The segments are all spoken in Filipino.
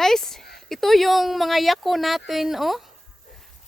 Guys, ito yung mga yako natin, oh.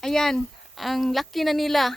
Ayan, ang laki na nila.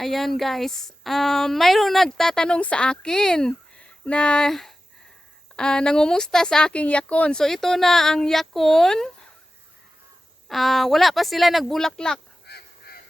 Ayan, guys. Um, mayroong nagtatanong sa akin na ah, nangumusta sa aking yakon. So, ito na ang yakon. Ah, wala pa sila nagbulaklak.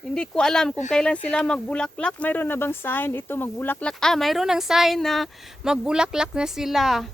Hindi ko alam kung kailan sila magbulaklak. Mayroon na bang sign ito magbulaklak? Ah, mayroon ng sign na magbulaklak na sila.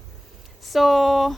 So,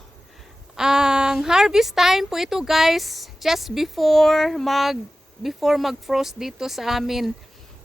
ang harvest time po ito guys, just before mag before mag-frost dito sa amin,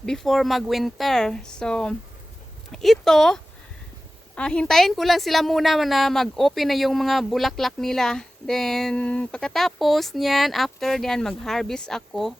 before mag-winter. So, ito, ah, hintayin ko lang sila muna na mag-open na yung mga bulaklak nila. Then, pagkatapos niyan, after niyan, mag-harvest ako.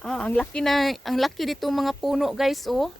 Ah, ang laki na, ang laki dito mga puno guys, oh.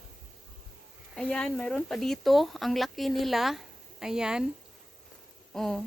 Ayan, mayroon pa dito. Ang laki nila. Ayan. Oh.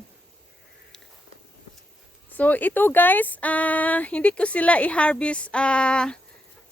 So, ito guys, ah, hindi ko sila i-harvest ah,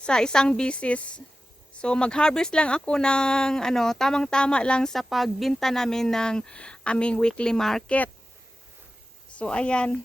sa isang bisis. So, mag-harvest lang ako ng ano, tamang-tama lang sa pagbinta namin ng aming weekly market. So, ayan.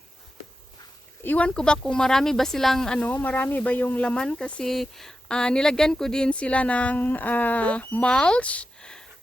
Iwan ko ba kung marami ba silang ano, marami ba yung laman kasi ah, nilagyan ko din sila ng ah, mulch.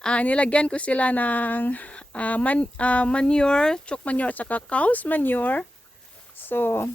Ah, nilagyan ko sila ng ah, man, ah, manure, chalk manure at saka cow's manure. So,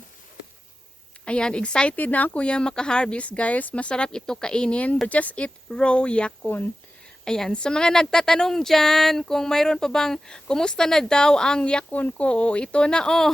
ayan, excited na ako yung makaharvest guys. Masarap ito kainin. Just eat raw yakon. Ayan, sa mga nagtatanong dyan kung mayroon pa bang, kumusta na daw ang yakon ko. Oh, ito na oh.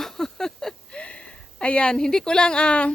Ayan, hindi ko lang ah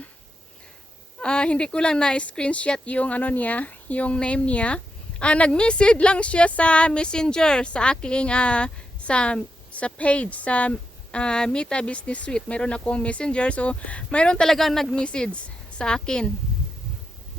ah, hindi ko lang na screenshot yung ano niya, yung name niya. Ah, nag-message lang siya sa Messenger sa aking ah, sa sa page sa ah, Mita Business Suite. Meron akong Messenger so mayroon talagang nag-message sa akin.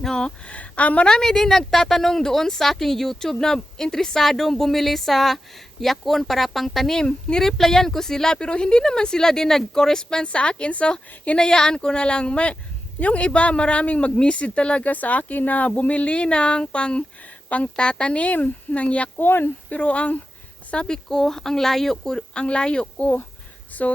No. Ah, marami din nagtatanong doon sa aking YouTube na interesadong bumili sa yakon para pang tanim. Nireplyan ko sila pero hindi naman sila din nag-correspond sa akin. So, hinayaan ko na lang. May, yung iba maraming mag-message talaga sa akin na bumili ng pang pangtatanim ng yakon. Pero ang sabi ko, ang layo ko, ang layo ko. So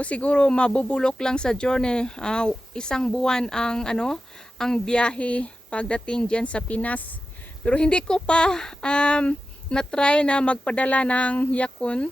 siguro mabubulok lang sa journey ah, isang buwan ang ano, ang biyahe pagdating diyan sa Pinas. Pero hindi ko pa um, na-try na magpadala ng yakon.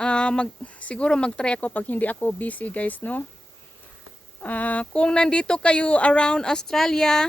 Ah, mag, siguro mag-try ako pag hindi ako busy guys, no? Ah, kung nandito kayo around Australia,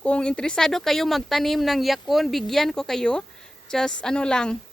kung interesado kayo magtanim ng yakon, bigyan ko kayo. Just ano lang,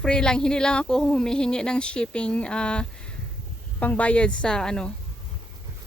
free lang. Hindi lang ako humihingi ng shipping ah, pangbayad sa ano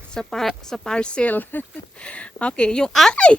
sa par- sa parcel. okay, yung ay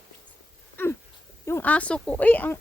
Mm, yung aso ko ay ang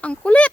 ang kulit.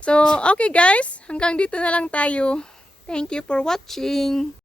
So, okay guys, hanggang dito na lang tayo. Thank you for watching.